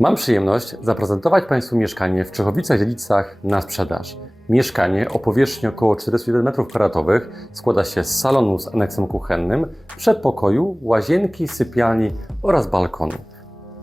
Mam przyjemność zaprezentować Państwu mieszkanie w Czechowicach-Dziedzicach na sprzedaż. Mieszkanie o powierzchni około 41 m2 składa się z salonu z aneksem kuchennym, przedpokoju, łazienki, sypialni oraz balkonu.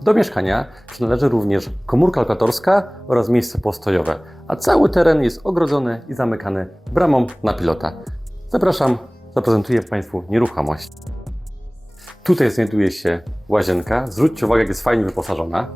Do mieszkania przynależy również komórka lokatorska oraz miejsce postojowe, a cały teren jest ogrodzony i zamykany bramą na pilota. Zapraszam, zaprezentuję Państwu nieruchomość. Tutaj znajduje się łazienka. Zwróćcie uwagę, jak jest fajnie wyposażona.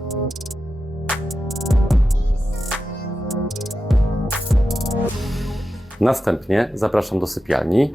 Następnie zapraszam do sypialni.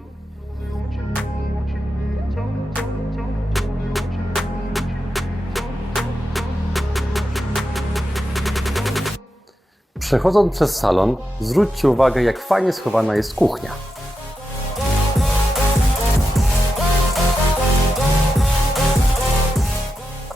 Przechodząc przez salon, zwróćcie uwagę, jak fajnie schowana jest kuchnia.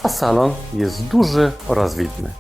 A salon jest duży oraz widny.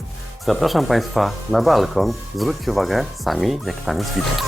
Zapraszam Państwa na balkon. Zwróćcie uwagę sami, jaki tam jest widok.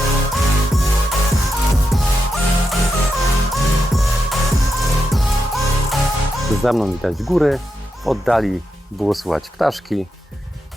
Za mną widać góry, w oddali było słychać ptaszki.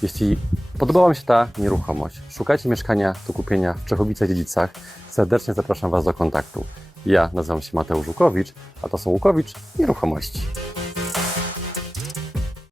Jeśli podobała mi się ta nieruchomość, szukacie mieszkania do kupienia w Czechowicach-Dziedzicach, serdecznie zapraszam Was do kontaktu. Ja nazywam się Mateusz Łukowicz, a to są Łukowicz Nieruchomości.